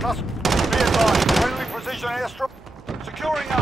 Plus. Be advised. Friendly precision airstrike. Securing A.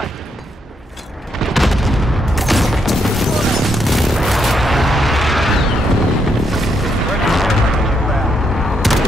Ready to inbound.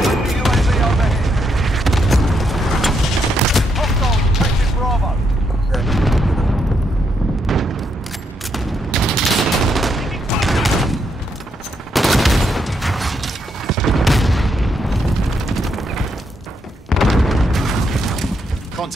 Friendly UAV overhead. Hostiles taking Bravo.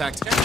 Contact.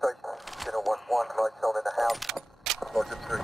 station, Channel 1-1, right zone in the house. Roger three.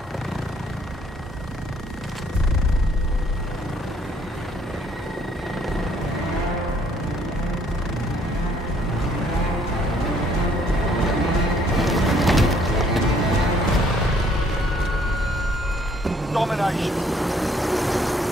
Domination.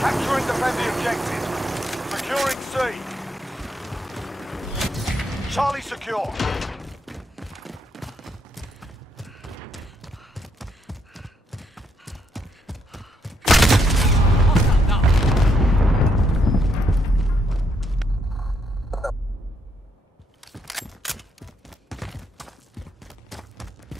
Capture and defend the objective. Securing C. Charlie secure.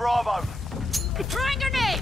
Bravo. Throwing grenade!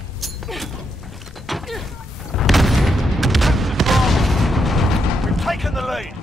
Bravo. We've taken the lead.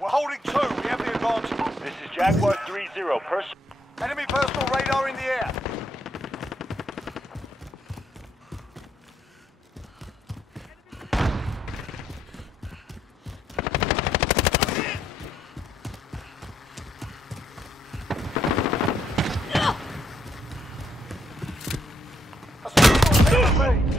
We're holding two. We have the advantage. This is Jaguar 3-0. Enemy personal radar in the air.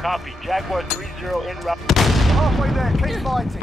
Copy. Jaguar 3-0 in route. Halfway there. Keep fighting.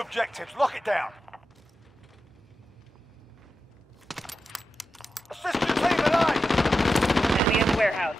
objectives. Lock it down. Assist your team alive. Enemy the warehouse.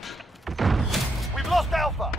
We've lost Alpha.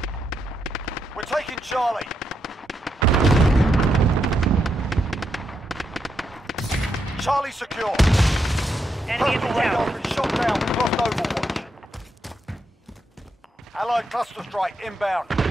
We're taking Charlie. Charlie secure. Enemy at the. Been shot down. We've lost Overwatch. Allied cluster strike inbound.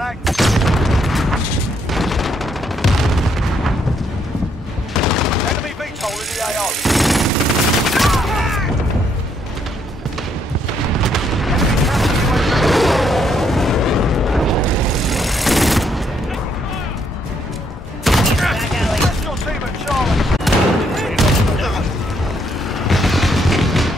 on.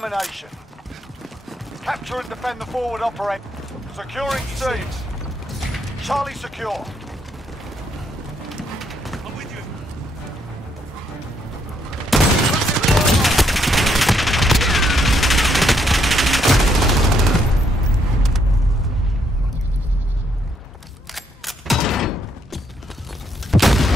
domination. Capture and defend the forward operator. Securing C. Charlie secure.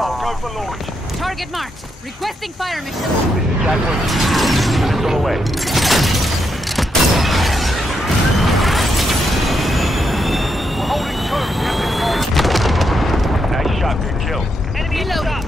missile. Go for launch. Target marked. Requesting fire mission. This is Jaguar. Missile away. We're holding two. Captain. have. Nice shot. Good kill. Enemy Reloading.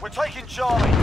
We're taking Charlie.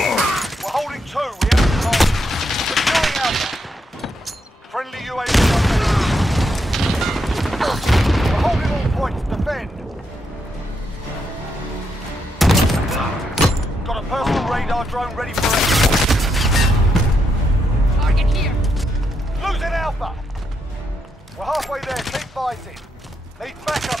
Need backup.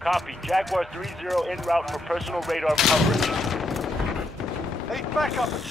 Copy. Jaguar 3-0 en route for personal radar coverage. Need backup and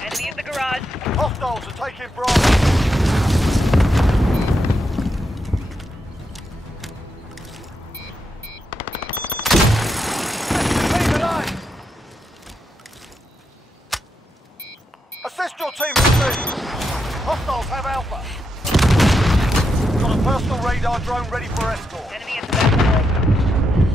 Enemy in the garage. Hostiles are taking Bravo.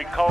recall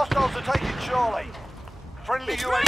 Hostiles are taking Charlie. Friendly UAV.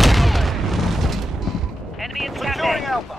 Enemy is Securing Alpha.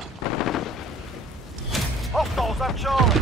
Hostiles have Charlie.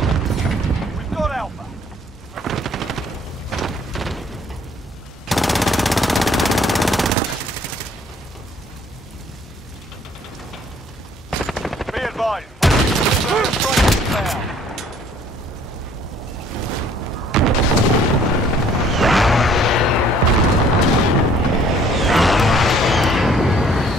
We've got Alpha.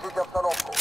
Prowadzicie obстановку.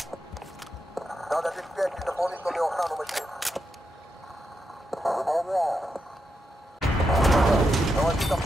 Надо обеспечить дополнительную охрану машин. Выполняю. Давайте там.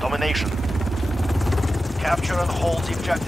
Domination. Capture and hold the objective.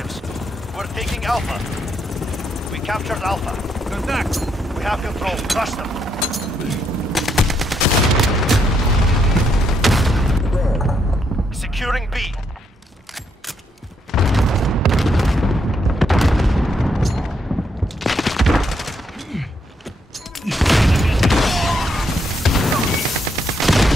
Taking Alpha. We captured Alpha. Contact! We have control. Crush them.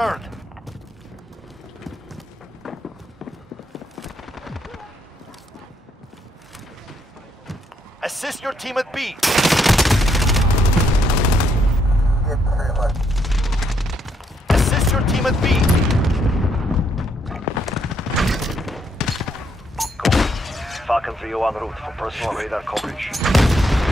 concerned. Assist your team at B. Assist your team at B. Falcon 301 route for personal radar coverage.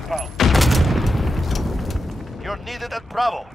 compound. You're needed at Bravo.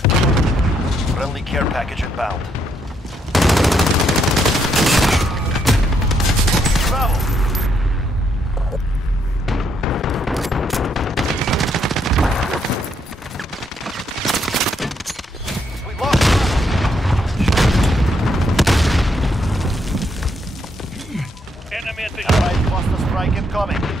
Incoming.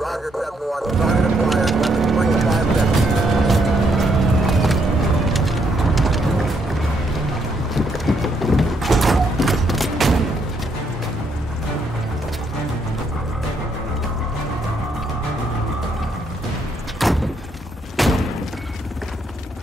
Roger, 7-1. Target acquired. Weapons free in 5 seconds.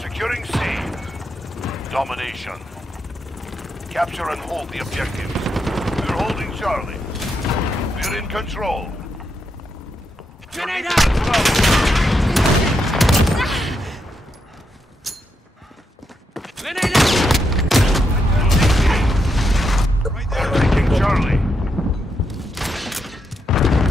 Securing C. Domination. Capture and hold the objectives. We're holding Charlie. We're in control. Grenade out! Grenade out! We're taking Charlie.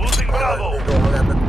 Losing Bravo. Visual on effort.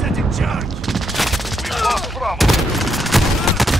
Setting charge! We've lost Bravo.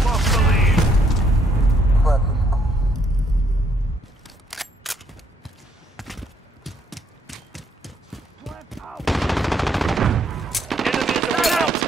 Lost the lead. Francis. Enemy in the warehouse.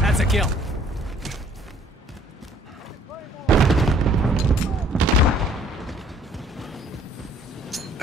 That's a kill.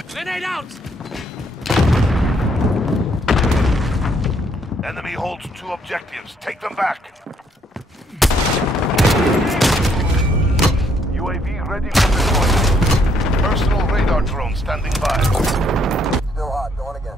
Grenade out! Enemy holds two objectives. Take them back. UAV ready for deployment. Personal radar drone standing by. Still hot. Going again.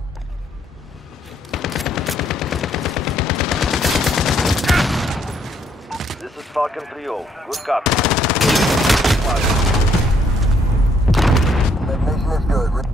This is Falcon 3-0. Good copy. Detonation is good.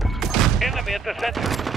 Enemy at the center.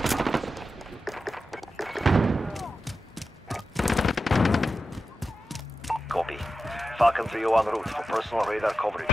301 route for personal radar coverage.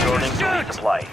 Returning to resupply.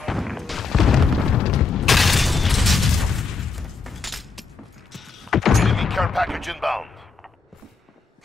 Enemy care package inbound.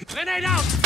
Grenade out!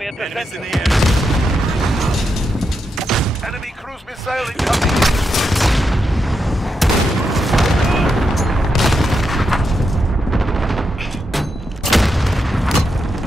Enemy at Enemies in the air. Enemy cruise missile incoming.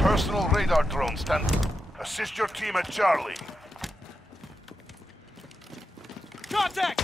Personal radar drone stand. Assist your team at Charlie. Contact!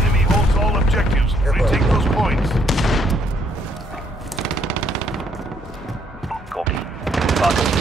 Enemy holds all objectives. Retake those points.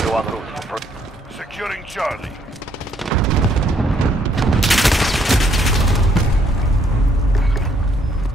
Falcon 3-0 en route Securing Charlie.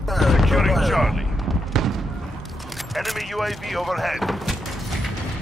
Securing Charlie. Enemy UAV overhead.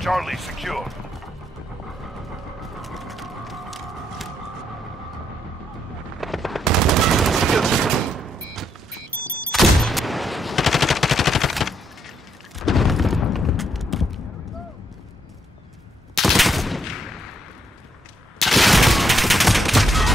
Charlie secure.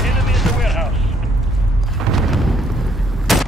Enemy in the warehouse.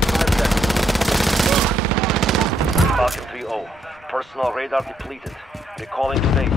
Five seconds. Falcon 3-0. Personal radar depleted. Recalling to base.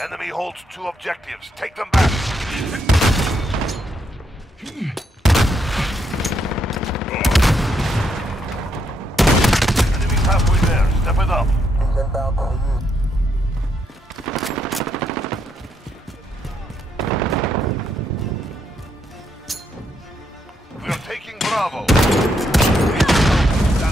Enemy holds two objectives. Take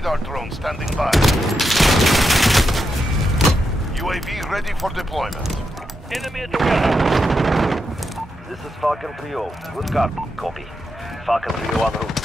radar drone standing by. UAV ready for deployment. Enemy at the. This is Falcon 3-0. Good copy. Copy. Falcon 3-0 en route.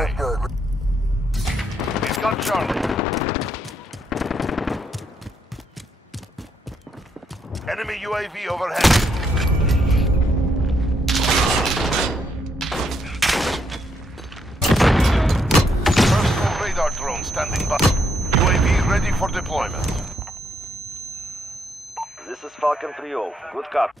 This is Falcon 3-0. Good copy.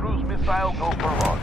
Cruise missile go for launch.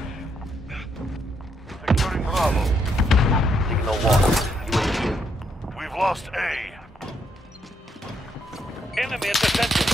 Securing Bravo. Signal lost. UAV. We've lost A. Enemy at the center.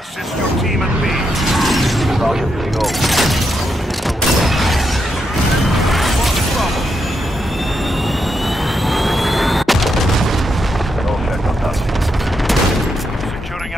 Assist your team at B. Falcon 3-0.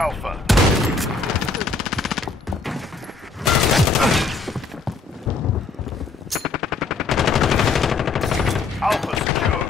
Alpha. Alpha secure.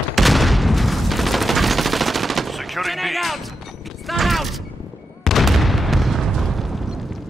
Securing Grenade B. out! Stand out!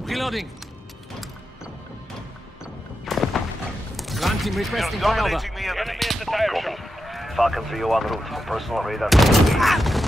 Reloading. Ground team We are requesting flyover. dominating the enemy. at the tire shop. Falcon 3-0 en route. Personal radar. You're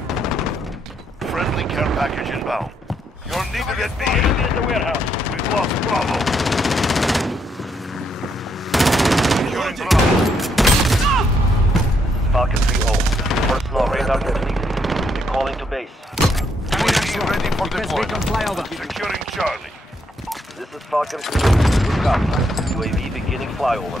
This is Falcon 3-0. Good copy. UAV beginning flyover.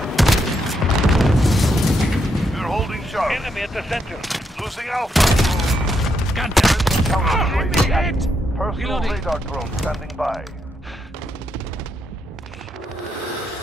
We're holding Charlie. Enemy at the center. Losing Alpha. Contact. Counter ah, Hit me, UAV hit! active. Personal Reloading. radar drone standing by.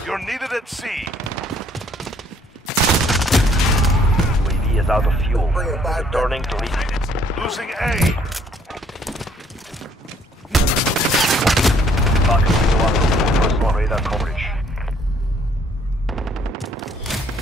You're needed at C. UAV is out of fuel. Returning to reset. Losing A. Falcon 3-0 radar coverage.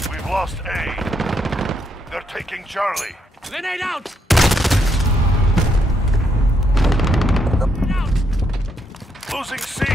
We've lost A. They're taking Charlie. Grenade out! Losing C.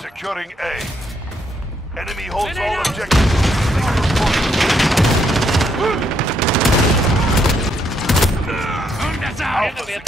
Securing A. Enemy holds Grenade all out. objectives. That's out!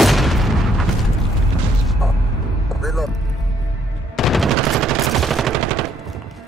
Alpha secure.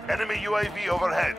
Enemy UAV overhead.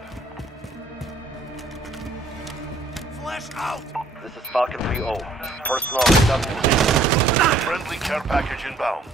Flash out! This is Falcon 3-0. Personal radar. Friendly care package inbound.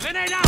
Grenade out!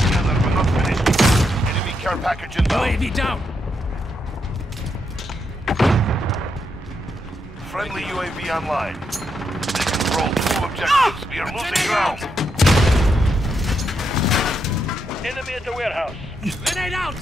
Together, we're not finished. Enemy care package inbound. UAV down! Friendly UAV online. They control two objectives. We are losing ground. Enemy at the warehouse. Grenade out!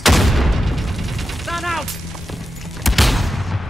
Stun out!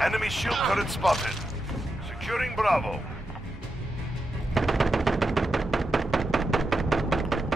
Enemy shield turret spotted. Securing Bravo.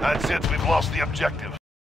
That's it. We've lost the objective.